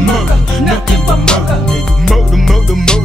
murder, nothing but murder, nigga. Murder, murder, murder,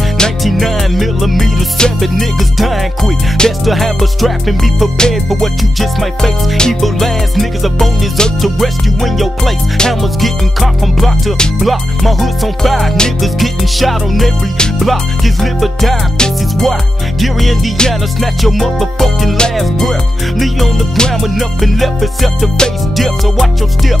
99 millimeters, seven niggas dying quick. That's the hammer strap and be prepared for what you just might face. Evil ass niggas are on this up to rescue in your place. Hammers getting caught from block to block. My hood's on fire, niggas getting shot on every block. Just live or die, this is why. Gary, Indiana, snatch your motherfucking last breath. Lee on the ground with nothing left except to face death. So watch your step,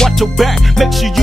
watch your back, make sure you.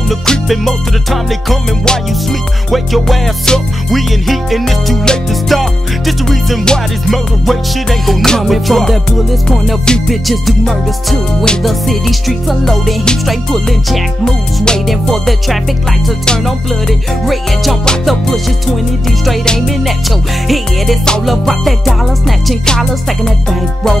Niggas be on the creep, and most of the time they coming while you sleep. Wake your ass up, we in heat, and it's too late to stop. This the reason why this murder rate shit ain't gon' never Coming from the bullet's point of view, bitches do murders too. In the city streets unloading, heat straight pulling jack moves, waiting for the traffic light to turn on bloody red. Jump out the bushes, 20 D straight aiming at your head. It's all about that dollar, snatching collars, stacking that bankroll.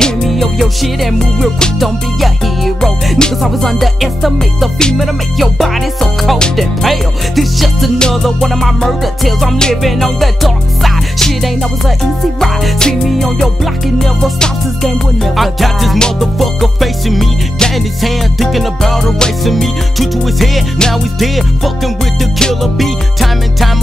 Hear me over your shit and move real quick, don't be a Niggas always underestimate the female to make your body so cold and pale. This just another one of my murder tales. I'm living on the dark side. Shit ain't always an easy ride. See me on your block, it never stops. This game will never I got this die. motherfucker facing me, got in his hand, thinking about erasing me. Two to his head, now he's dead, fucking with the killer bee. Time and time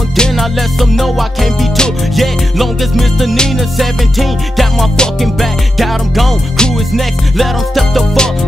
again, I let them know I can't be took. Yeah, long as Mr. Nina 17, got my fucking back, got him gone. Crew is next, let him step the fuck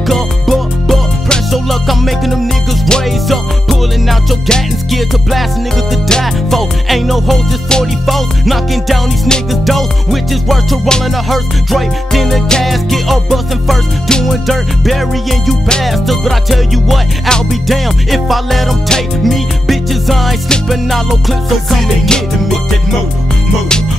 making them niggas raise up. Pulling out your gat and scared to blast niggas to die for. Ain't no hoes, just 44s, knocking down these niggas' doors. Which is worse to rolling a hearse, draped in a casket or busting first, doing dirt, burying you bastards. But I tell you what, I'll be damned if I let them take me. Bitches, I ain't slipping hollow clips, so come and get me. That murder,